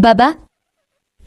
বাবা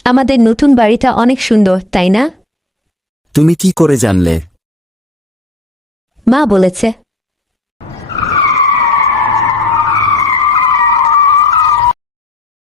আমাদের নতুন বাড়িটা অনেক সুন্দর তাই না? তুমি কি করে জানলে? মা বলেছে।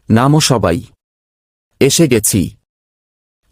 নামও সবাই। এসে গেছি।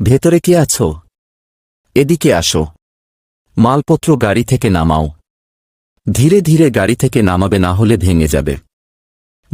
ভেতরে কি আছো? এদিকে আসো। মালপত্র গাড়ি থেকে নামাও। ধীরে ধীরে গাড়ি থেকে নামাবে না হলে ভেঙে যাবে।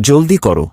জলদি করো।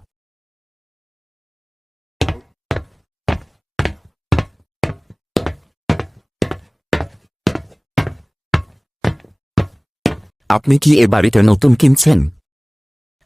আপনি কি এ বাড়িটা নতুন কিনছেন?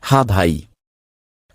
হা ভাই।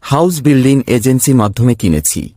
হাউস বিল্ডিং এজেন্সির মাধ্যমে কিনেছি।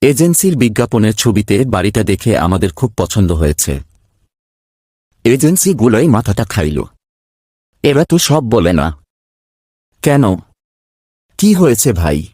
এজেন্সির বিজ্ঞাপনের ছবিতে বাড়িটা দেখে আমাদের খুব পছন্দ হয়েছে। এজেন্সিগুলোই মাথাটা খাইল। এরা তো সব বলে না। কেন? কি হয়েছে ভাই?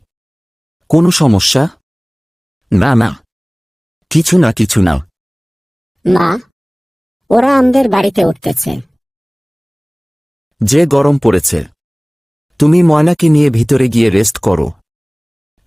কোনো সমস্যা? না না। কিছু না কিছু না। মা, ওরা আমাদের বাড়িতে উঠতেছে। যে গরম পড়েছে। তুমি ময়নাকে নিয়ে ভিতরে গিয়ে রেস্ট করো।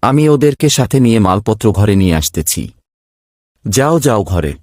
আমি ওদেরকে সাথে নিয়ে মালপত্র ঘরে নিয়ে আসতেছি। যাও যাও ঘরে।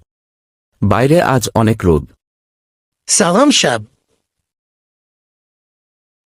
বাইরে আজ অনেক রোদ। সালাম সাব।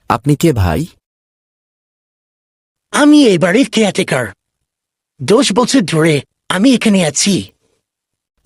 আপনি কে ভাই? আমি এই বাড়ির কেয়ারটেকার দশ বছর ধরে আমি এখানে আছি।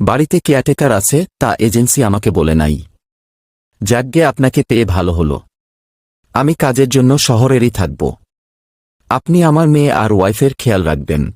বাড়িতে কেয়ারটেকার আছে তা এজেন্সি আমাকে বলে নাই। যাগ্যে আপনাকে পেয়ে ভালো হলো। আমি কাজের জন্য শহরেরই থাকব। আপনি আমার মেয়ে আর ওয়াইফের খেয়াল রাখবেন।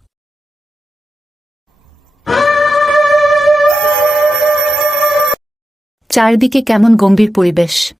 চারদিকে কেমন গম্ভীর পরিবেশ।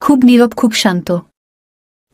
খুব নীরব, খুব শান্ত।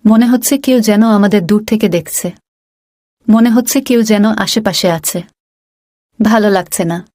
মনে হচ্ছে কেউ যেন আমাদের দূর থেকে দেখছে। মনে হচ্ছে কেউ যেন আশেপাশে আছে। ভালো লাগছে না।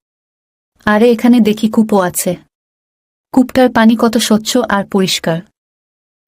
আরে এখানে দেখি কূপও আছে। কূপটার পানি কত স্বচ্ছ আর পরিষ্কার।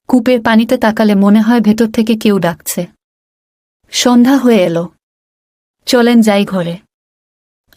কূপের পানিতে তাকালে মনে হয় ভেতর থেকে কেউ ডাকছে। সন্ধ্যা হয়ে এলো। চলেন যাই ঘরে।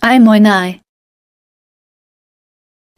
আয় ময়না আয়।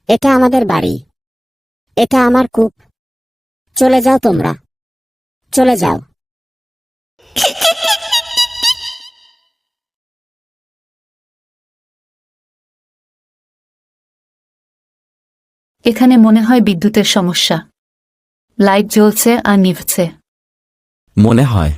এটা আমাদের বাড়ি। এটা আমার কূপ। চলে যাও তোমরা। চলে যাও। এখানে মনে হয় বিদ্যুতের সমস্যা। লাইট জ্বলছে আর নিভছে। মনে হয়।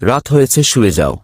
রাত হয়েছে শুয়ে যাও।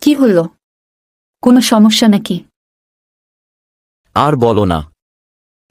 কি হলো? কোনো সমস্যা নাকি? আর বলো না।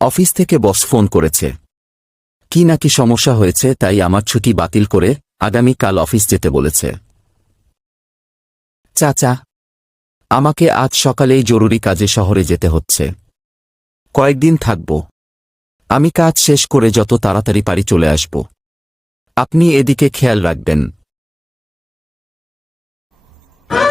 অফিস থেকে বস ফোন করেছে। কি নাকি সমস্যা হয়েছে তাই আমার ছুটি বাতিল করে আগামীকাল অফিস যেতে বলেছে। চাচা আমাকে আজ সকালেই জরুরি কাজে শহরে যেতে হচ্ছে। কয়েকদিন থাকব। আমি কাজ শেষ করে যত তাড়াতাড়ি পারি চলে আসব। আপনি এদিকে খেয়াল রাখবেন।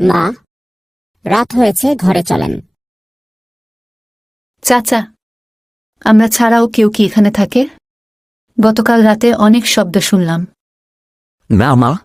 মা রাত হয়েছে ঘরে চলেন। চাচা আমরা ছাড়াও কেউ কি এখানে থাকে? গতকাল রাতে অনেক শব্দ শুনলাম। না মা।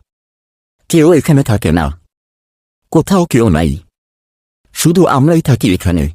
কেউ এখানে থাকে না। কোথাও কেউ নাই। শুধু আমরাই থাকি এখানে।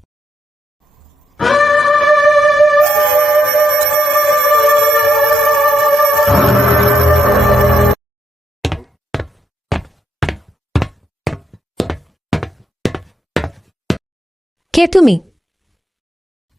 কে তুমি?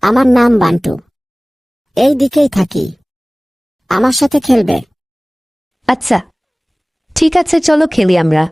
আমার নাম বান্টু। এই দিকেই থাকি। আমার সাথে খেলবে। আচ্ছা। ঠিক আছে চলো খেলি আমরা।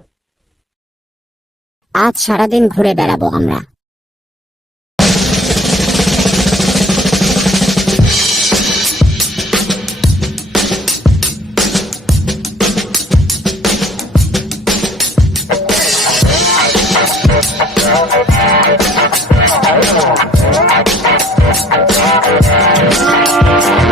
আজ সারাদিন ঘুরে বেড়াবো আমরা।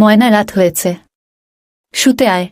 ময়না রাত হয়েছে। শুতে আয়।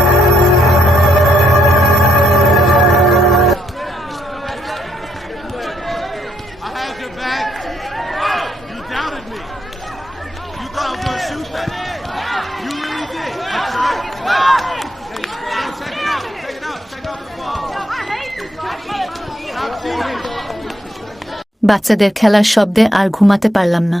বাচ্চাদের খেলার শব্দে আর ঘুমাতে পারলাম না।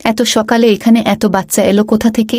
এত সকালে এখানে এত বাচ্চা এলো কোথা থেকে?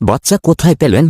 বাচ্চা কোথায় পেলেন?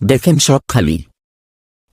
দেখেন সব খালি।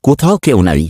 কোথাও কেউ নাই।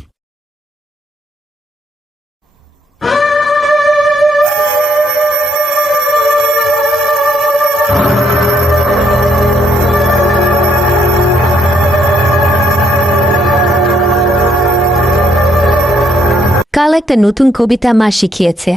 কাল একটা নতুন কবিতা মা শিখিয়েছে।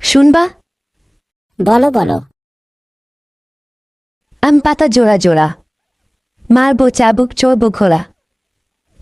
শুনবা? বলো বলো। আম পাতা জোড়া জোড়া। মারবো চাবুক চড়বো ঘোড়া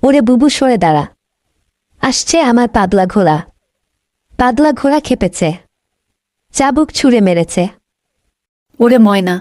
ওরে বুবু সরে দাঁড়া। আসছে আমার পাগলা ঘোড়া পাগলা ঘোড়া খেপেছে। চাবুক ছুঁড়ে মেরেছে। ওরে ময়না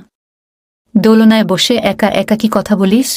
দোলনায় বসে একা একা কি কথা বলিস?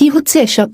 কি হচ্ছে এসব?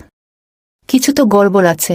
কিছু তো গড়বড় আছে।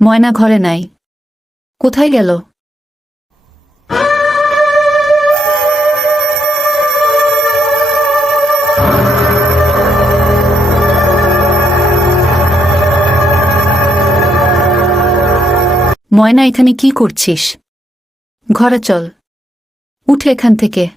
ময়না ঘরে নাই। কোথায় গেল? ময়না এখানে কি করছিস? ঘরে চল। উঠে এখান থেকে।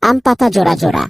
আম পাতা জোড়া জোড়া।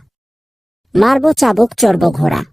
মারবো চাবুক চড়বো ঘোড়া।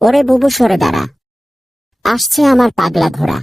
ওরে বুবু সরে দাঁড়া। আসছে আমার পাগলা ঘোড়া।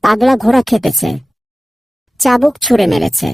পাগলা ঘোড়া খেতেছে চাবুক ছুঁড়ে মেরেছে।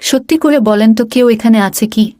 সত্যি করে বলেন তো কেউ এখানে আছে কি?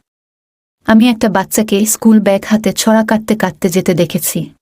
আমি একটা বাচ্চাকে স্কুল ব্যাগ হাতে ছড়া কাটতে কাটতে যেতে দেখেছি।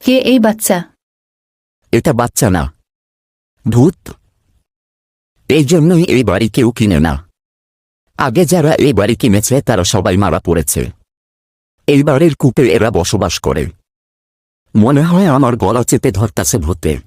কে এই বাচ্চা? এটা বাচ্চা না। ভূত। এই জন্যই এই বাড়ি কেউ কিনে না। আগে যারা এই বাড়ি কিনেছে, তারা সবাই মারা পড়েছে। এই বাড়ির কূপে এরা বসবাস করে। মনে হয় আমার গলা চেপে ধরতাছে ভূতে।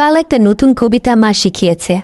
কাল একটা নতুন কবিতা মা শিখিয়েছে।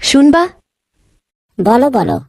শুনবা? বলো বলো।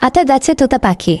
আতা গাছে তোতা পাখি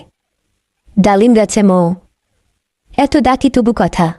ডালিম গাছে মৌ। এত ডাকি তবু কথা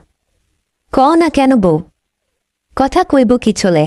ক না কেন বউ? কথা কইব কি চলে?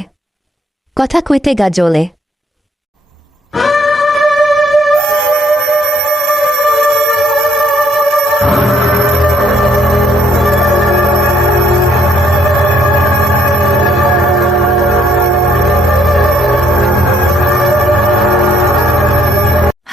কথা কইতে গা জ্বলে।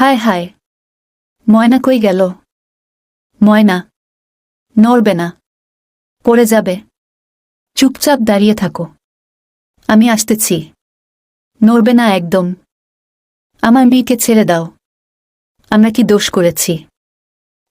হায় হায়। ময়না কই গেল? ময়না, নড়বে না। পড়ে যাবে। চুপচাপ দাঁড়িয়ে থাকো। আমি আসতেছি। নড়বে না একদম। আমার মেয়েকে ছেড়ে দাও। আমরা কি দোষ করেছি?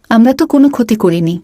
আমরা তো কোনো ক্ষতি করিনি।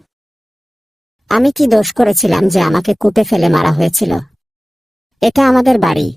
আমি কি দোষ করেছিলাম যে আমাকে কূপে ফেলে মারা হয়েছিল? এটা আমাদের বাড়ি।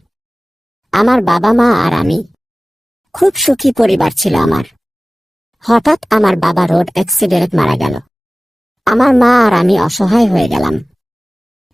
আমার বাবা মা আর আমি খুব সুখী পরিবার ছিল আমার। হঠাৎ আমার বাবা রোড অ্যাক্সিডেন্ট মারা গেল। আমার মা আর আমি অসহায় হয়ে গেলাম।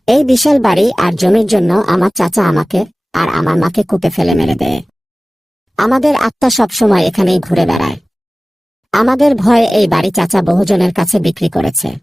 এই বিশাল বাড়ি আর জমির জন্য আমার চাচা আমাকে আর আমার মাকে কূপে ফেলে মেরে দেয়। আমাদের আত্মা সবসময় এখানেই ঘুরে বেড়ায়। আমাদের ভয়ে এই বাড়ি চাচা বহুজনের কাছে বিক্রি করেছে।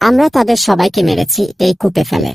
আমরা তাদের সবাইকে মেরেছি এই কূপে ফেলে।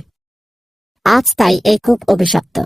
আজ তাই এই কূপ অভিশপ্ত।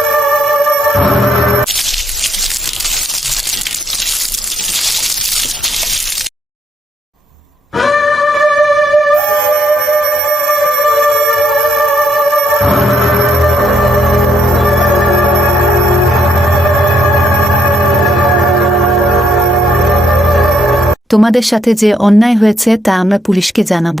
তোমাদের সাথে যে অন্যায় হয়েছে তা আমরা পুলিশকে জানাব।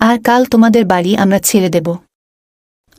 আর কাল তোমাদের বাড়ি আমরা ছেড়ে দেব।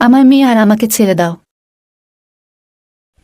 আমার মেয়ে আর আমাকে ছেড়ে দাও।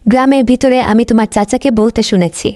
গ্রামের ভিতরে আমি তোমার চাচাকে বলতে শুনেছি।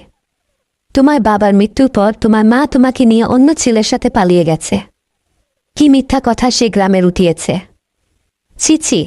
তোমার বাবার মৃত্যুর পর তোমার মা তোমাকে নিয়ে অন্য ছেলের সাথে পালিয়ে গেছে। কি মিথ্যা কথা সে গ্রামের উঠিয়েছে ছি ছি।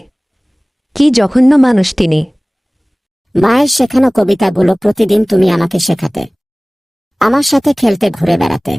কি জঘন্য মানুষ তিনি। মায়ের শেখানো কবিতাগুলো প্রতিদিন তুমি আমাকে শেখাতে। আমার সাথে খেলতে ঘুরে বেড়াতে।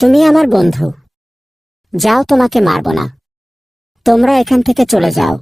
তুমি আমার বন্ধু। যাও, তোমাকে মারব না। তোমরা এখান থেকে চলে যাও।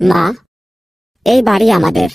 মা, এই বাড়ি আমাদের।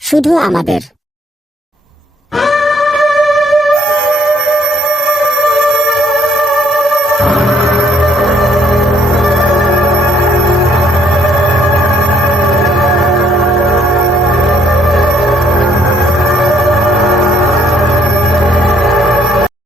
শুধু আমাদের।